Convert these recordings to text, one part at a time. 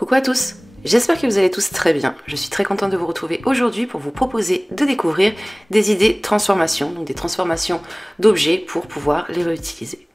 Coucou à tous J'espère que vous allez tous très bien. Je suis très contente de vous retrouver aujourd'hui pour vous proposer de découvrir des idées transformation, donc des transformations d'objets pour pouvoir les réutiliser.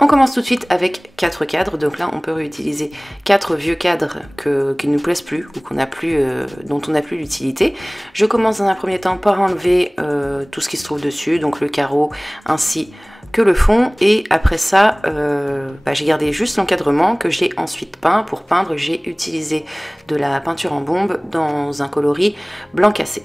On commence tout de suite avec quatre cadres. Donc là, on peut réutiliser quatre vieux cadres qui ne nous plaisent plus ou euh, dont on n'a plus l'utilité. Je commence dans un premier temps par enlever euh, tout ce qui se trouve dessus, donc le carreau ainsi que le fond. Et après ça, euh, bah, j'ai gardé juste l'encadrement que j'ai ensuite peint. Pour peindre, j'ai utilisé de la peinture en bombe dans un coloris blanc cassé.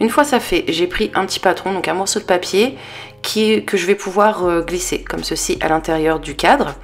Une fois ça fait, j'ai pris un petit patron, donc un morceau de papier que je vais pouvoir euh, glisser comme ceci à l'intérieur du cadre.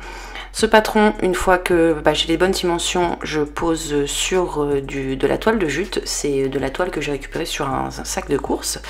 Ce patron, une fois que bah, j'ai les bonnes dimensions, je pose sur euh, de la toile de jute. C'est de la toile que j'ai récupérée sur un, sac de course.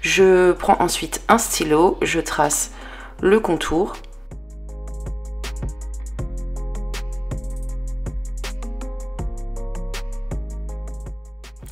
Je prends ensuite un stylo, je trace le contour.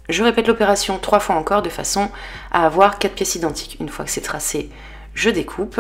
Je répète l'opération trois fois encore de façon à avoir quatre pièces identiques. Une fois que c'est tracé, je découpe.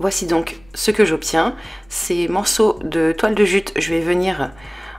Voici donc ce que j'obtiens. Ces morceaux de toile de jute, je vais venir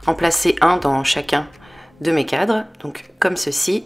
en placer un dans chacun de mes cadres, donc comme ceci.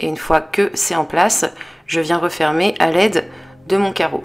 Et une fois que c'est en place, je viens refermer à l'aide de mon carreau.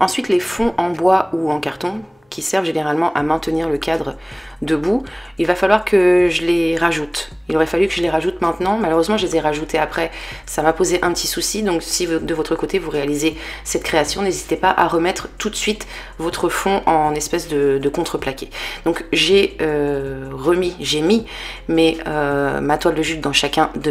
Ensuite, les fonds en bois ou en carton, qui servent généralement à maintenir le cadre debout, il va falloir que je les rajoute. Il aurait fallu que je les rajoute maintenant. Malheureusement, je les ai rajoutés après. Ça m'a posé un petit souci. Donc, si de votre côté, vous réalisez cette création, n'hésitez pas à remettre tout de suite votre fond en espèce de, contreplaqué. Donc, j'ai euh, remis, j'ai mis euh, ma toile de jute dans chacun de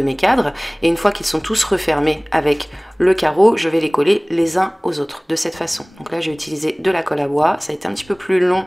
mes cadres. Et une fois qu'ils sont tous refermés avec le carreau, je vais les coller les uns aux autres de cette façon. Donc là, j'ai utilisé de la colle à bois. Ça a été un petit peu plus long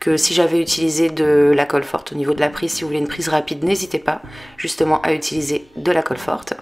que si j'avais utilisé de la colle forte au niveau de la prise. Si vous voulez une prise rapide, n'hésitez pas justement à utiliser de la colle forte.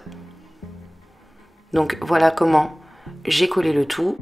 Donc voilà comment j'ai collé le tout.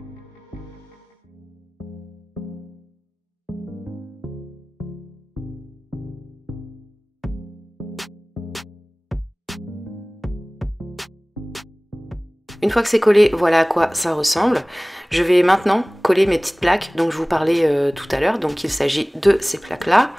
Une fois que c'est collé, voilà à quoi ça ressemble. Je vais maintenant coller mes petites plaques dont je vous parlais euh, tout à l'heure. Donc il s'agit de ces plaques-là.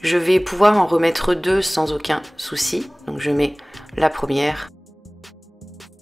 Je vais pouvoir en remettre deux sans aucun souci. Donc je mets la première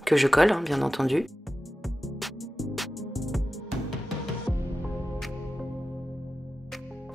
que je colle, hein, bien entendu.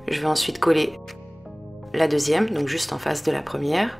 Je vais ensuite coller la deuxième, donc juste en face de la première.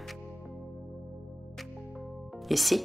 Ici.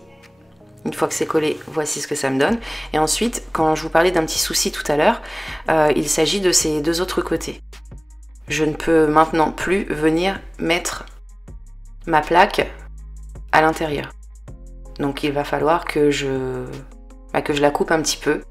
Une fois que c'est collé, voici ce que ça me donne. Et ensuite, quand je vous parlais d'un petit souci tout à l'heure, euh, il s'agit de ces deux autres côtés. Je ne peux maintenant plus venir mettre ma plaque à l'intérieur. Donc il va falloir que je, bah, la coupe un petit peu.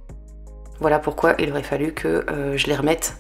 Voilà pourquoi il aurait fallu que euh, je les remette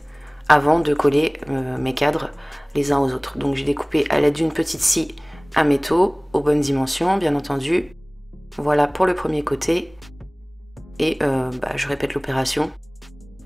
avant de coller euh, mes cadres les uns aux autres. Donc j'ai découpé à l'aide d'une petite scie à métaux aux bonnes dimensions, bien entendu, voilà pour le premier côté. Et euh, bah, je répète l'opération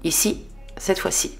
ici, cette fois-ci.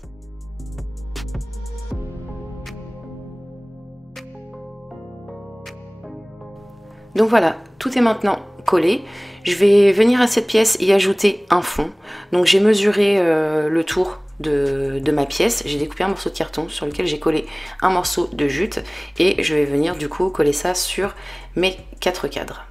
Donc voilà, tout est maintenant collé. Je vais venir à cette pièce y ajouter un fond. Donc j'ai mesuré euh, le tour de, de, ma pièce. J'ai découpé un morceau de carton sur lequel j'ai collé un morceau de jute. Et je vais venir du coup coller ça sur mes quatre cadres.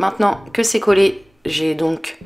Maintenant que c'est collé, j'ai donc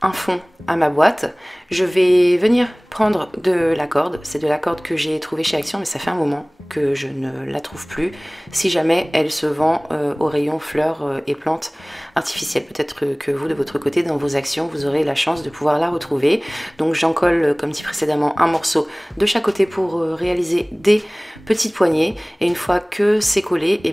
un fond à ma boîte. Je vais venir prendre de la corde. C'est de la corde que j'ai trouvée chez Action, mais ça fait un moment je ne la trouve plus. Si jamais elle se vend euh, au rayon fleurs euh, et plantes artificielles, peut-être que vous de votre côté dans vos actions vous aurez la chance de pouvoir la retrouver. Donc j'en colle comme dit précédemment un morceau de chaque côté pour euh, réaliser des petites poignées et une fois que c'est collé, et eh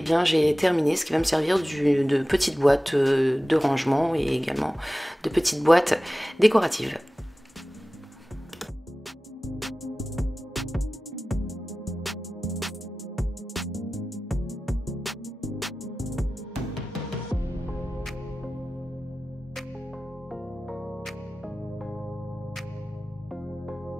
bien j'ai terminé ce qui va me servir de petite boîte de rangement et également de petites boîtes décoratives.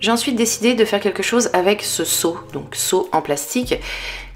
J'ai ensuite décidé de faire quelque chose avec ce seau, donc seau en plastique,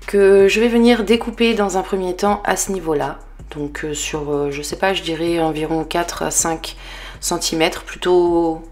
que je vais venir découper dans un premier temps à ce niveau-là. Donc euh, sur, euh, je sais pas, je dirais environ 4 à 5 cm, plutôt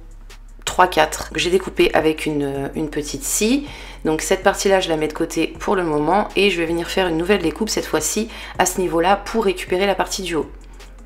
3-4 que j'ai découpé avec une, une, petite scie. Donc cette partie-là, je la mets de côté pour le moment et je vais venir faire une nouvelle découpe cette fois-ci à ce niveau-là pour récupérer la partie du haut.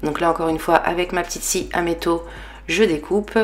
Donc là encore une fois, avec ma petite scie à métaux, je découpe.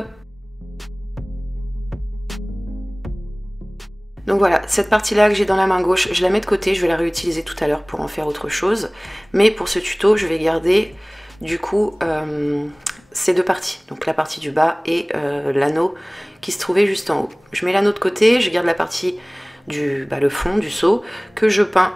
Donc voilà, cette partie-là que j'ai dans la main gauche, je la mets de côté, je vais la réutiliser tout à l'heure pour en faire autre chose. Mais pour ce tuto, je vais garder du coup euh, ces deux parties, donc la partie du bas et euh, l'anneau qui se trouvait juste en haut. Je mets l'anneau de côté, je garde la partie du bah, le fond du seau que je peins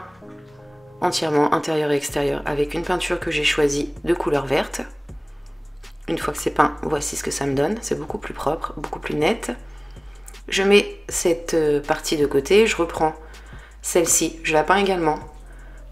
entièrement intérieur et extérieur avec une peinture que j'ai choisie de couleur verte. Une fois que c'est peint, voici ce que ça me donne. C'est beaucoup plus propre, beaucoup plus net. Je mets cette euh, partie de côté, je reprends celle-ci, je la peins également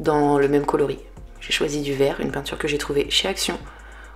dans le même coloris. J'ai choisi du vert, une peinture que j'ai trouvée chez Action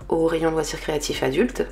au rayon loisirs créatifs adultes.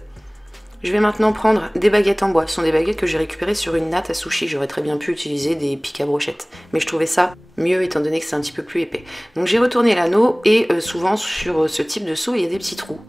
Je vais maintenant prendre des baguettes en bois. Ce sont des baguettes que j'ai récupérées sur une natte à sushi. J'aurais très bien pu utiliser des pics à brochettes. Mais je trouvais ça mieux étant donné que c'est un petit peu plus épais. Donc j'ai retourné l'anneau et euh, souvent sur ce type de seau, il y a des petits trous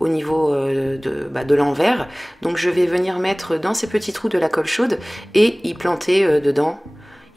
au niveau euh, de, bah, de l'envers. Donc je vais venir mettre dans ces petits trous de la colle chaude et y planter euh, dedans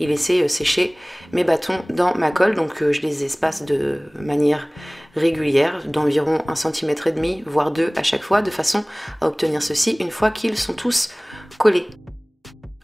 y laisser sécher mes bâtons dans ma colle. Donc je les espace de manière régulière d'environ 1 cm et demi, voire 2 à chaque fois, de façon à obtenir ceci une fois qu'ils sont tous collés.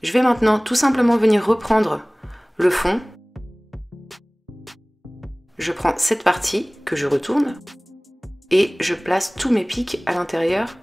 Je vais maintenant tout simplement venir reprendre le fond. Je prends cette partie que je retourne et je place tous mes pics à l'intérieur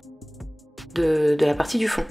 de, la partie du fond.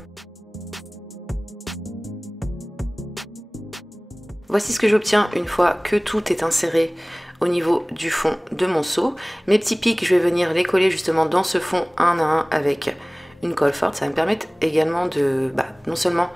Voici ce que j'obtiens une fois que tout est inséré au niveau du fond de mon seau. Mes petits pics, je vais venir les coller justement dans ce fond un à un avec une colle forte. Ça va me permettre également de, bah, non seulement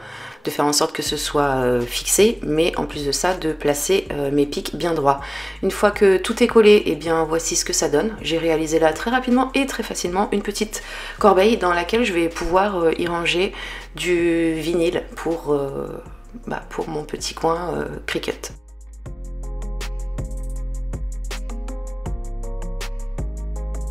de faire en sorte que ce soit euh, fixé, mais en plus de ça, de placer euh, mes pics bien droits. Une fois que tout est collé, et eh bien voici ce que ça donne. J'ai réalisé là très rapidement et très facilement une petite corbeille dans laquelle je vais pouvoir euh, y ranger du vinyle pour, bah, pour mon petit coin cricket.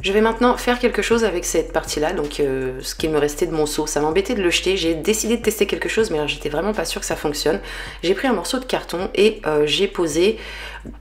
Je vais maintenant faire quelque chose avec cette partie-là, donc euh, ce qui me restait de mon seau. Ça m'embêtait de le jeter, j'ai décidé de tester quelque chose, mais j'étais vraiment pas sûre que ça fonctionne. J'ai pris un morceau de carton et euh, j'ai posé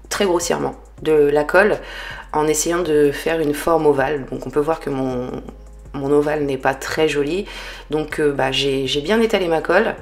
très grossièrement de la colle en essayant de faire une forme ovale. Donc on peut voir que mon, ovale n'est pas très joli. Donc euh, bah, j'ai bien étalé ma colle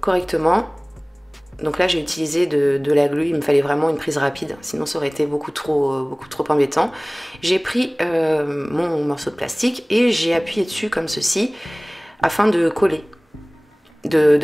correctement donc là j'ai utilisé de, la glu, il me fallait vraiment une prise rapide, sinon ça aurait été beaucoup trop, euh, embêtant. J'ai pris euh, mon morceau de plastique et j'ai appuyé dessus comme ceci afin de coller de,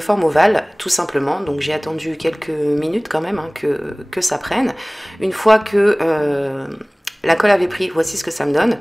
forme ovale tout simplement. Donc j'ai attendu quelques minutes quand même hein, que, ça prenne. Une fois que euh, la colle avait pris, voici ce que ça me donne.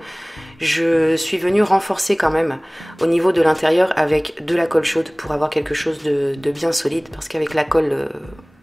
Je suis venue renforcer quand même au niveau de l'intérieur avec de la colle chaude pour avoir quelque chose de, bien solide parce qu'avec la colle, euh,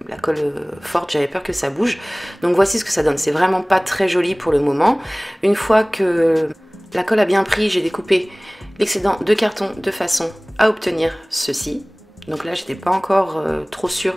la colle euh, forte, j'avais peur que ça bouge. Donc voici ce que ça donne. C'est vraiment pas très joli pour le moment. Une fois que la colle a bien pris, j'ai découpé l'excédent de carton de façon à obtenir ceci. Donc là, j'étais pas encore euh, trop sûre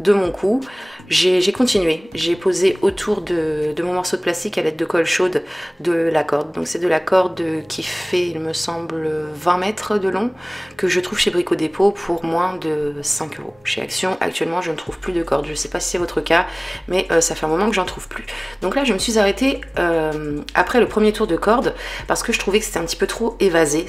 de mon coup. J'ai continué, j'ai posé autour de, mon morceau de plastique à l'aide de colle chaude de la corde. Donc c'est de la corde qui fait, il me semble, 20 mètres de long, que je trouve chez Brico Dépôt pour moins de 5 euros. Chez Action, actuellement, je ne trouve plus de corde. Je ne sais pas si c'est votre cas, mais euh, ça fait un moment que j'en trouve plus. Donc là, je me suis arrêtée euh, après le premier tour de corde parce que je trouvais que c'était un petit peu trop évasé,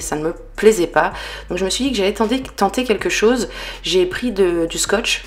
ça ne me plaisait pas. Donc je me suis dit que j'allais tenter, tenter quelque chose. J'ai pris du scotch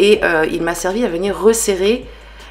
et euh, il m'a servi à venir resserrer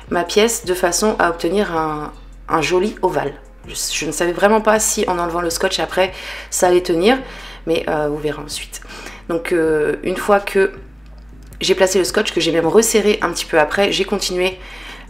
ma pièce de façon à obtenir un, joli ovale. Je, ne savais vraiment pas si en enlevant le scotch après ça allait tenir, mais euh, vous verrez ensuite. Donc euh, une fois que j'ai placé le scotch, que j'ai même resserré un petit peu après, j'ai continué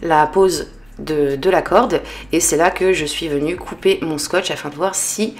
la pose de, la corde et c'est là que je suis venue couper mon scotch afin de voir euh, si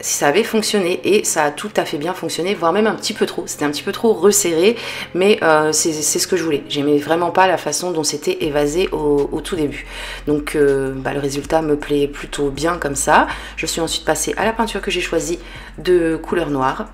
ça avait fonctionné et ça a tout à fait bien fonctionné, voire même un petit peu trop. C'était un petit peu trop resserré, mais euh, c'est ce que je voulais. J'aimais vraiment pas la façon dont c'était évasé au, tout début. Donc euh, bah, le résultat me plaît plutôt bien comme ça. Je suis ensuite passée à la peinture que j'ai choisie de couleur noire.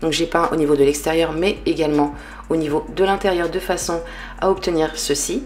Donc j'ai peint au niveau de l'extérieur mais également au niveau de l'intérieur de façon à obtenir ceci.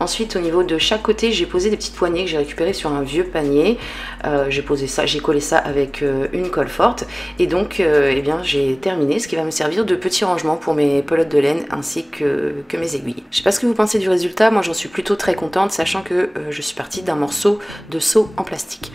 Ensuite, au niveau de chaque côté, j'ai posé des petites poignées que j'ai récupérées sur un vieux panier. Euh, j'ai posé ça, j'ai collé ça avec euh, une colle forte. Et donc, euh, eh bien, j'ai terminé, ce qui va me servir de petit rangement pour mes pelotes de laine ainsi que, que mes aiguilles. Je sais pas ce que vous pensez du résultat, moi j'en suis plutôt très contente, sachant que je suis partie d'un morceau de seau en plastique.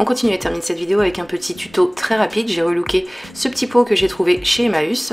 On continue et termine cette vidéo avec un petit tuto très rapide. J'ai relooké ce petit pot que j'ai trouvé chez Emmaüs.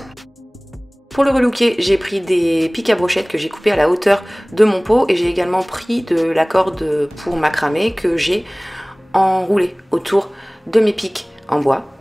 Pour le relooker, j'ai pris des pics à brochettes que j'ai coupés à la hauteur de mon pot et j'ai également pris de la corde pour macramé que j'ai enroulé autour de mes pics en bois.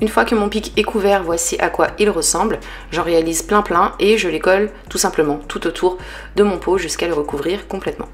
Une fois que mon pic est couvert, voici à quoi il ressemble. J'en réalise plein plein et je les colle tout simplement tout autour de mon pot jusqu'à le recouvrir complètement.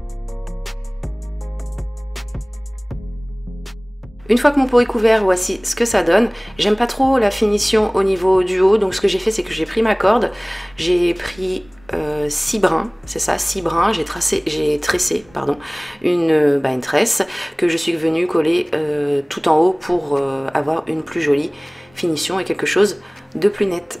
Une fois que mon pot est couvert, voici ce que ça donne. J'aime pas trop la finition au niveau du haut, donc ce que j'ai fait c'est que j'ai pris ma corde, j'ai pris 6 euh, brins, c'est ça, 6 brins, j'ai tracé, j'ai tressé pardon, une, euh, bah, tresse que je suis venue coller euh, tout en haut pour avoir une plus jolie finition et quelque chose de plus net.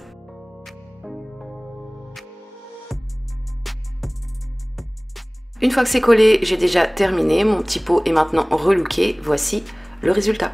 Une fois que c'est collé, j'ai déjà terminé, mon petit pot est maintenant relooké, voici le résultat.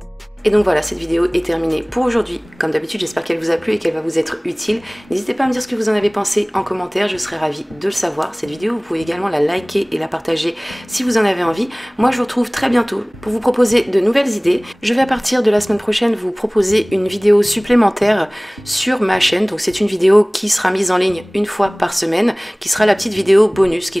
Et donc voilà, cette vidéo est terminée pour aujourd'hui. Comme d'habitude, j'espère qu'elle vous a plu et qu'elle va vous être utile. N'hésitez pas à me dire ce que vous en avez pensé en commentaire, je serais ravie de le savoir. Cette vidéo, vous pouvez également la liker et la partager si vous en avez envie. Moi, je vous retrouve très bientôt pour vous proposer de nouvelles idées. Je vais à partir de la semaine prochaine vous proposer une vidéo supplémentaire sur ma chaîne. Donc c'est une vidéo qui sera mise en ligne une fois par semaine, qui sera la petite vidéo bonus qui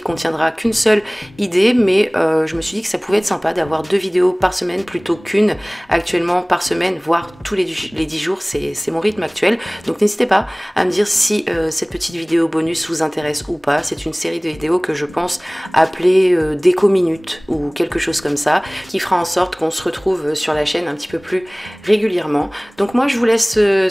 contiendra qu'une seule idée, mais euh, je me suis dit que ça pouvait être sympa d'avoir deux vidéos par semaine plutôt qu'une actuellement par semaine, voire tous les, les 10 jours, c'est mon rythme actuel. Donc n'hésitez pas à me dire si euh, cette petite vidéo bonus vous intéresse ou pas. C'est une série de vidéos que je pense appeler euh, déco minutes ou quelque chose comme ça, qui fera en sorte qu'on se retrouve sur la chaîne un petit peu plus régulièrement. Donc moi je vous laisse euh,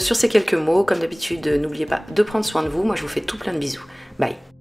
sur ces quelques mots. Comme d'habitude, n'oubliez pas de prendre soin de vous. Moi je vous fais tout plein de bisous. Bye